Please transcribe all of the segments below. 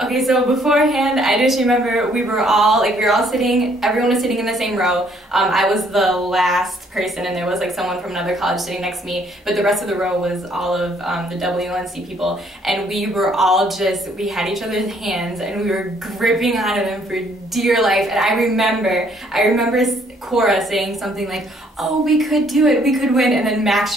Okay, so beforehand, I just remember we were all like we were all sitting. Everyone was sitting in the same row. Um, I was the last person, and there was like someone from another college sitting next to me. But the rest of the row was all of um, the WUNC people, and we were all just we had each other's hands, and we were gripping onto them for dear life. And I remember, I remember Cora saying something like, "Oh, we could do it, we could win," and then Max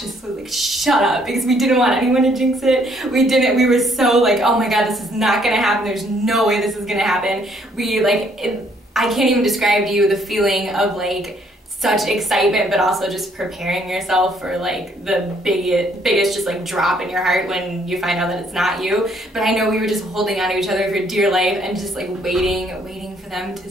just was like, "Shut up," because we didn't want anyone to jinx it. We didn't. We were so like, "Oh my God, this is not gonna happen." There's no way this is gonna happen. We like, it, I can't even describe to you the feeling of like such excitement, but also just preparing yourself for like the biggest, biggest just like drop in your heart when you find out that it's not you. But I know we were just holding on to each other for dear life and just like waiting, waiting for them to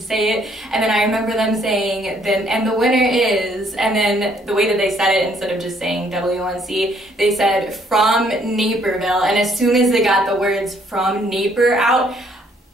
say it. And then I remember them saying, then, and the winner is, and then the way that they said it, instead of just saying WUNC, they said from Naperville. And as soon as they got the words from Naper out,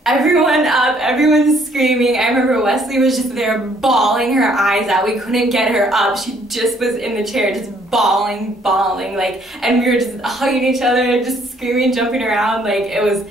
everyone up, everyone's screaming. I remember Wesley was just there bawling her eyes out. We couldn't get her up. She just was in the chair, just bawling, bawling, like, and we were just hugging each other, just screaming, jumping around. Like, it was,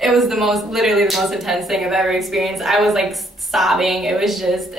it was the most, literally the most intense thing I've ever experienced. I was like sobbing. It was just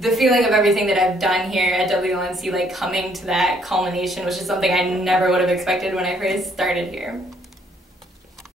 the feeling of everything that I've done here at WUNC, like coming to that culmination, which is something I never would have expected when I first started here.